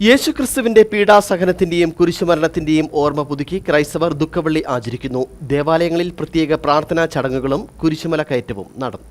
യേശുക്രിസ്തുവിന്റെ പീഡാസഹനത്തിന്റെയും കുരിശുമരണത്തിന്റെയും ഓർമ്മ പുതുക്കി ക്രൈസ്തവർ ദുഃഖവെള്ളി ആചരിക്കുന്നു. ദേവാലയങ്ങളിൽ പ്രത്യേക പ്രാർത്ഥനാ ചടങ്ങുകളും കുരിശുമല കയറ്റവും നടന്നു.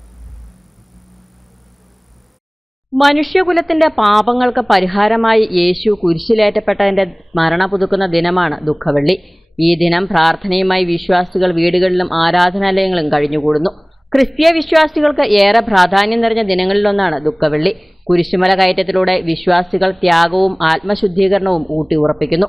മനുഷ്യകുലത്തിന്റെ പാപങ്ങൾക്ക് പരിഹാരമായി യേശു കുരിശിലേറ്റപ്പെട്ടതിന്റെ സ്മരണ പുതുക്കുന്ന ദിനമാണ് ദുഃഖവെള്ളി. ഈ ദിനം പ്രാർത്ഥനയുമായി വിശ്വാസികൾ വീടുകളിലും ആരാധനാലയങ്ങളും കഴിഞ്ഞുകൂടുന്നു. ക്രിസ്തീയ വിശ്വാസികൾക്ക് ഏറെ പ്രാധാന്യം നിറഞ്ഞ ദിനങ്ങളിലൊന്നാണ് ദുഃഖവെള്ളി. കുരിശുമല കയറ്റത്തിലൂടെ വിശ്വാസികൾ ത്യാഗവും ആത്മശുദ്ധീകരണവും ഊട്ടി ഉറപ്പിക്കുന്നു.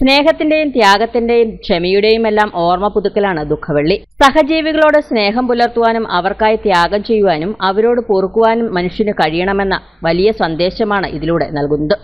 സ്നേഹത്തിന്റെയും ത്യാഗത്തിന്റെയും ക്ഷമയുടെയും എല്ലാം ഓർമ്മ പുതുക്കലാണ് ദുഃഖവെള്ളി. സഹജീവികളോട് സ്നേഹം പുലർത്തുവാനും അവർക്കായി ത്യാഗം ചെയ്യുവാനും അവരോട് പൊറുക്കുവാനും മനുഷ്യന് കഴിയണമെന്ന വലിയ സന്ദേശമാണ് ഇതിലൂടെ നൽകുന്നത്.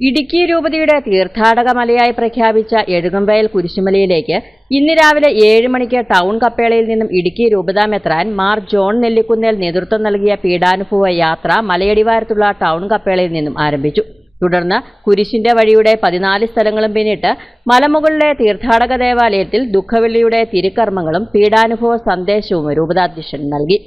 ഇടുക്കി രൂപതയുടെ തീർത്ഥാടക മലയായി പ്രഖ്യാപിച്ച എഴുകമ്പയൽ കുരിശുമലയിലേക്ക് ഇന്ന് രാവിലെ ഏഴ് മണിക്ക് ടൗൺ കപ്പേളയിൽ നിന്നും ഇടുക്കി രൂപതാ മെത്രാൻ മാർ ജോൺ നെല്ലിക്കുന്നേൽ നേതൃത്വം നൽകിയ പീഡാനുഭവ യാത്ര മലയടിവാരത്തുള്ള ടൗൺ കപ്പേളയിൽ നിന്നും ആരംഭിച്ചു. തുടർന്ന് കുരിശിന്റെ വഴിയുടെ പതിനാല് സ്ഥലങ്ങളും പിന്നിട്ട് മലമുകളിലെ തീർത്ഥാടക ദേവാലയത്തിൽ ദുഃഖവെള്ളിയുടെ തിരുക്കർമ്മങ്ങളും പീഡാനുഭവ സന്ദേശവും രൂപതാധ്യക്ഷൻ നൽകി.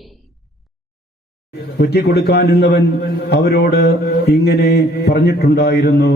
ഒറ്റിക്കൊടുക്കാനിരുന്നവൻ അവരോട് ഇങ്ങനെ പറഞ്ഞിട്ടുണ്ടായിരുന്നു.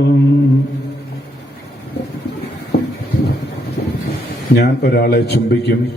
ഞാൻ ഒരാളെ ചുംബിക്കും.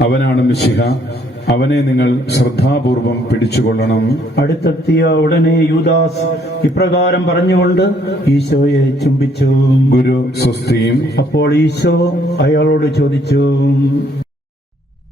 അവനാണ് മിശിഹ. അവനെ നിങ്ങൾ ശ്രദ്ധാപൂർവം പിടിച്ചുകൊള്ളണം. അടുത്തെത്തിയ ഉടനെ യൂദാസ് ഇപ്രകാരം പറഞ്ഞുകൊണ്ട് ഈശോയെ ചുംബിച്ചു. ഗുരു സ്വസ്തിയും അപ്പോൾ ഈശോ അയാളോട് ചോദിച്ചു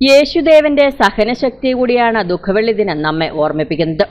യേശുദേവന്റെ സഹനശക്തി കൂടിയാണ് ദുഃഖവെള്ളി ദിനം നമ്മെ ഓർമ്മിപ്പിക്കുന്നത്.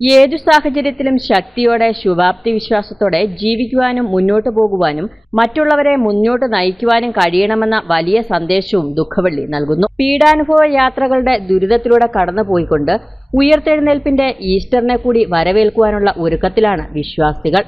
ഏതു സാഹചര്യത്തിലും ശക്തിയോടെ ശുഭാപ്തി വിശ്വാസത്തോടെ ജീവിക്കുവാനും മുന്നോട്ട് പോകുവാനും മറ്റുള്ളവരെ മുന്നോട്ട് നയിക്കുവാനും കഴിയണമെന്ന വലിയ സന്ദേശവും ദുഃഖവെള്ളി നൽകുന്നു. പീഡാനുഭവ യാത്രകളുടെ ദുരിതത്തിലൂടെ കടന്നുപോയിക്കൊണ്ട് ഉയർത്തെഴുന്നേൽപ്പിന്റെ ഈസ്റ്ററിനെ കൂടി വരവേൽക്കുവാനുള്ള ഒരുക്കത്തിലാണ് വിശ്വാസികൾ.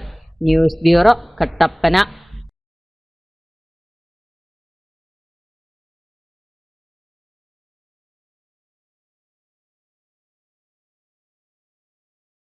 News bureau Kattappana.